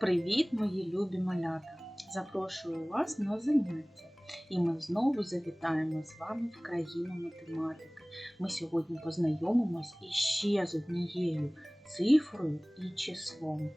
Привіт, мої любі малята! Запрошую вас на заняття. І ми знову завітаємо з вами в країну математики. Ми сьогодні познайомимось іще з однією цифрою і числом.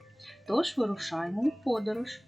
Тож вирушаємо у подорож.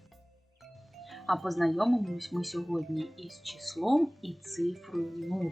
А познайомимось ми сьогодні із числом і цифрою 0.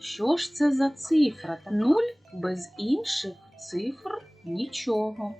Що ж це за цифра? Та 0 без інших цифр нічого.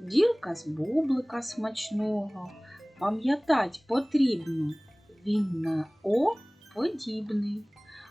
Дірка з бублика смачного. Пам'ятать потрібно, він на О подібний.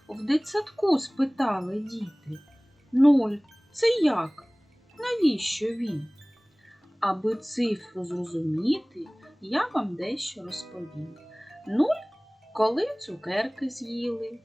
В дитсадку спитали діти. Нуль, це як? Навіщо він? Аби цифру зрозуміти, я вам дещо розповім. Нуль, коли цукерки з'їли,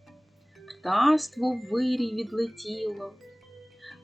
птаство в вирій відлетіло.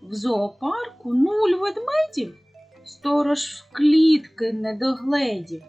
В зоопарку нуль ведмедів, сторож клітки не догледів.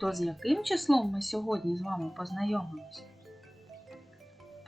То з яким числом ми сьогодні з вами познайомимося?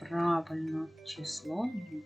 Правильно, число нуль.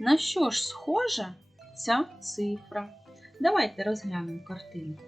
На що ж схожа ця цифра? Давайте розглянемо картинку.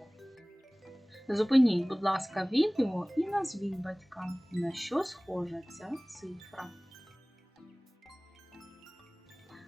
Зупиніть, будь ласка, відео і назвіть батькам, на що схожа ця цифра.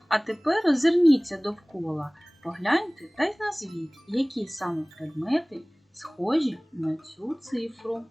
А тепер озирніться довкола, погляньте та й назвіть, які саме предмети схожі на цю цифру.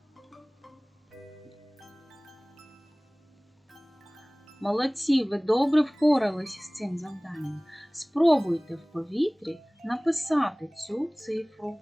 Молодці, ви добре впоралися з цим завданням. Спробуйте в повітрі написати цю цифру.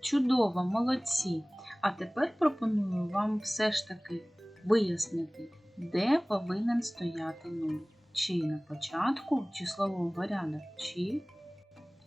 Чудово, молодці! А тепер пропоную вам все ж таки вияснити, де повинен стояти 0. Чи на початку числового ряду, чи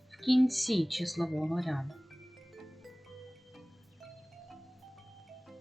в кінці числового ряду.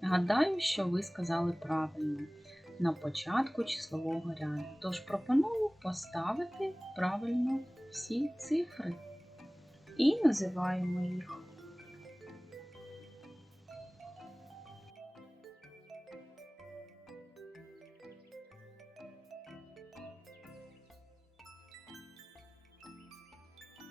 Гадаю, що ви сказали правильно на початку числового ряду. Тож пропоную поставити правильно всі цифри і називаємо їх.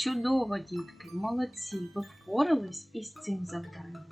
Чудово, дітки, молодці, ви впорались із цим завданням.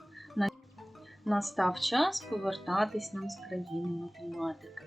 Настав час повертатись нам з країни математики.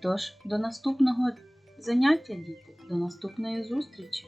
Тож, до наступного заняття, діти, до наступної зустрічі!